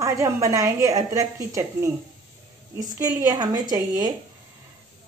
आज हम बनाएँगे अदरक की चटनी। इसके लिए हमें चाहिए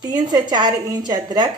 तीन से चार इंच अदरक,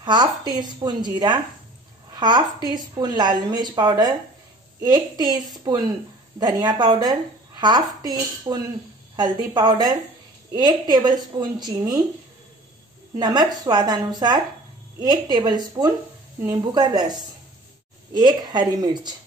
हाफ़ टी स्पून जीरा, हाफ़ टी स्पून लाल मिर्च पाउडर, एक टी स्पून धनिया पाउडर, हाफ़ टी स्पून हल्दी पाउडर, एक टेबल स्पून चीनी, नमक स्वादानुसार, एक टेबल स्पून नींबू का रस, एक हरी मिर्च।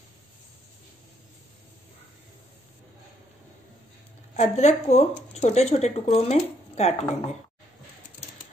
अदरक को छोटे छोटे टुकड़ों में काट लेंगे।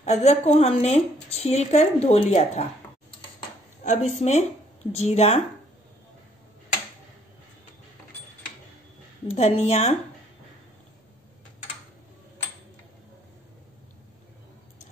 अदरक को हमने छील कर धो लिया था। अब इसमें जीरा, धनिया,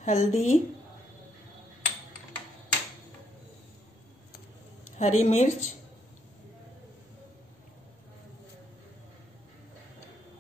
हल्दी, हरी मिर्च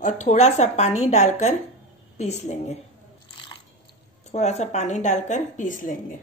और थोड़ा सा पानी डालकर पीस लेंगे। थोड़ा सा पानी डालकर पीस लेंगे।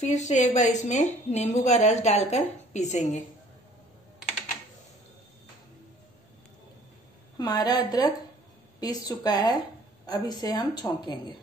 फिर से एक बार इसमें नींबू का रस डालकर पीसेंगे। हमारा अदरक पीस चुका है, अब इसे हम छोंकेंगे।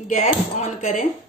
गैस ऑन करें।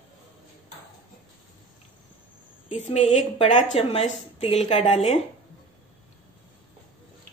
इसमें एक बड़ा चम्मच तेल का डालें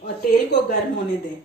और तेल को गर्म होने दें।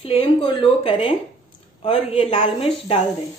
फ्लेम को लो करें और ये लाल मिर्च डाल दें।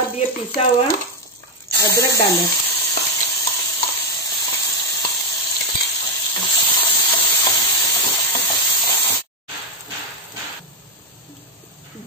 अब ये पिसा हुआ अदरक डालें।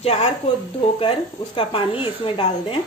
जार को धोकर उसका पानी इसमें डाल दें।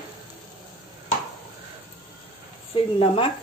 फिर नमक,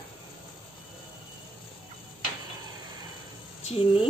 चीनी,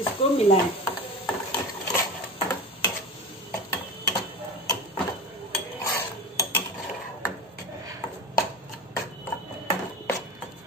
इसको मिलाएँ।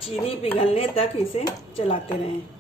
चीनी पिघलने तक इसे चलाते रहें।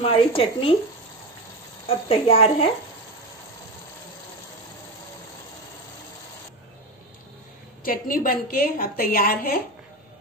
हमारी चटनी अब तैयार है। चटनी बनके अब तैयार है।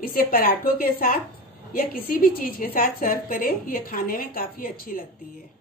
इसे पराठों के साथ या किसी भी चीज़ के साथ सर्व करें। यह खाने में काफ़ी अच्छी लगती है।